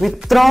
मित्रों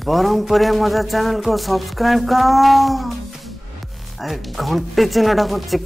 ब्रह्मपुरी मजा चैनल को सब्सक्राइब करो अरे घंटी चिन्हटा को चिप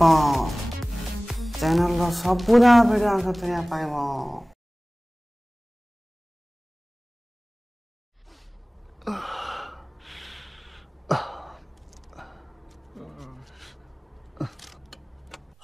चैनल रो सबुदा वीडियो सतरिया पाइबो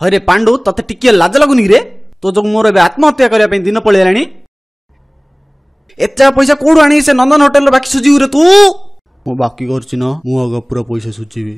ହଇରେ ପାଣ୍ଡୁ ତତେ ଟିକିଏ ଲାଜ ଲାଗୁନି କିରେ ତୋ ଯୋଗୁଁ ମୋର ଏବେ ଆତ୍ମହତ୍ୟା କରିବା ପାଇଁ ଦିନ ପଳେଇଲାଣି ଏତେ ପଇସା କୋଉଠୁ ଆଣି ସେ ନନ୍ଦନ ହୋଟେଲର ବାକି ସୁଝିବୁ ତୁ? ମୁଁ ବାକି କରୁଛି ନା ମୁଁ ଆଗ ପୁରା ପଇସା ସୁଝିବି।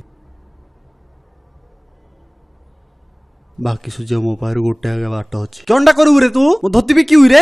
ବାକି ସୁଝିବା ମୋ ପାଖରେ ଗୋଟେ ଆଗ ବାଟ ଅଛି। କଣଟା କରିବୁ ରେ ତୁ? ମୁଁ ଧୋତି ବିକିବୁ ରେ।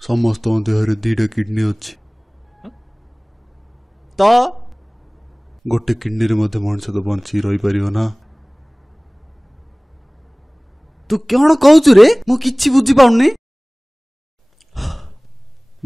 ସମସ୍ତଙ୍କ ଦେହରେ ଦିଟା କିଡନୀ ଅଛି। ତ? ଗୋଟେ କିଡନୀରେ ମଧ୍ୟ ମଣିଷ ତ ବଞ୍ଚି ରହିପାରିବ ନା। ତୁ କଣ କହୁଛୁ ରେ? ମୁଁ କିଛି ବୁଝିପାରୁନି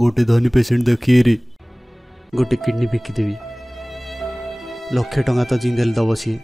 ଗୋଟେ ଧନୀ ପେସେଣ୍ଟ ଦେଖିରି ଗୋଟେ କିଡନୀ ବିକିଦେବି ଲକ୍ଷେ ଟଙ୍କା ତ ଜିନ୍ଦେଲ ଦବ ସିଏ।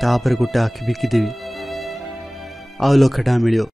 ତାପରେ ଗୋଟେ ଆଖି ବିକିଦେବି ଆଉ ଲକ୍ଷେ ଟଙ୍କା ମିଳିବ।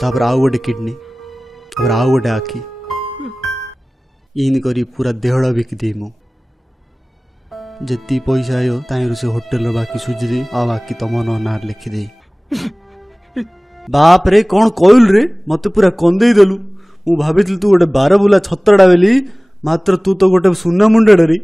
ତାପରେ ଆଉ ଗୋଟେ କିଡନୀ। ତାପରେ ଆଉ ଗୋଟେ ଆଖି। ଇନ୍ କରି ପୁରା ଦେହଟା ବିକିଦେବି ମୁଁ। ଯେତିକି ପଇସା ଆଇବ ତାହିଁରୁ ସେ ହୋଟେଲର ବାକି ସୁଝିଦେବି ଆଉ ବାକି ତମ ନ ନାଁରେ ଲେଖିଦେବି। ବାପରେ କଣ କହିଲୁ ରେ? ମତେ ପୁରା କନ୍ଦେଇ ଦେଲୁ। ମୁଁ ଭାବିଥିଲି ତୁ ଗୋଟେ ବାରବୁଲା ଛତ୍ରଟା ବୋଲି। ମାତ୍ର ତୁ ତ ଗୋଟେ ସୁନା ମୁଣ୍ଡାଡ଼ରେ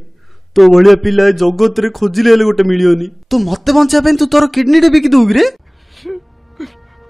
ତୋ ଭଳିଆ ପିଲା ଜଗତରେ ଖୋଜିଲେ ହେଲେ ଗୋଟେ ମିଳିବନି। ତୁ ମତେ ବଞ୍ଚିବା ପାଇଁ ତୁ ତୋର କିଡନୀଟେ ବିକି ଦଉ ରେ?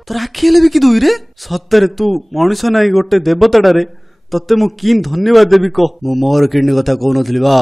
ତୋର ଆଖି ହେଲେ ବିକି ଦଉ ରେ? ସତରେ ତୁ ମଣିଷ ନାହିଁ ଗୋଟେ ଦେବତାଟାରେ ତତେ ମୁଁ କି ଧନ୍ୟବାଦ ଦେବି କହ। ମୁଁ ମୋର କିଡନୀ କଥା କହୁନଥିଲି ବା।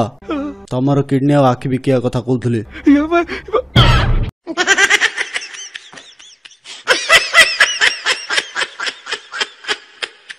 ତମର କିଡନୀ ଆଉ ଆଖି ବିକିବା କଥା କହୁଥିଲି।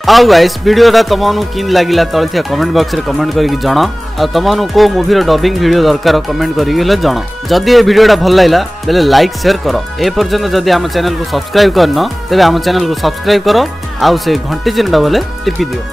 আউ গাইস ভিডিওটা তোমাকে কিন লাগিলা তলে থাকা কমেন্ট বক্সরে কমেন্ট করি জন আপনার কেউ মুভির ডবিং ভিডিও দরকার কমেন্ট করি হলে জন যদি এই ভিডিওটা ভালো লাগলা বেলে লাইক সেয়ার কর এ পর্যন্ত যদি আমার চ্যানেল সবসক্রাইব করন তেমন আমার চ্যানেল সবসক্রাইব কর আউ সেই ঘণ্টি চিহ্নটা বলে টিপি দিও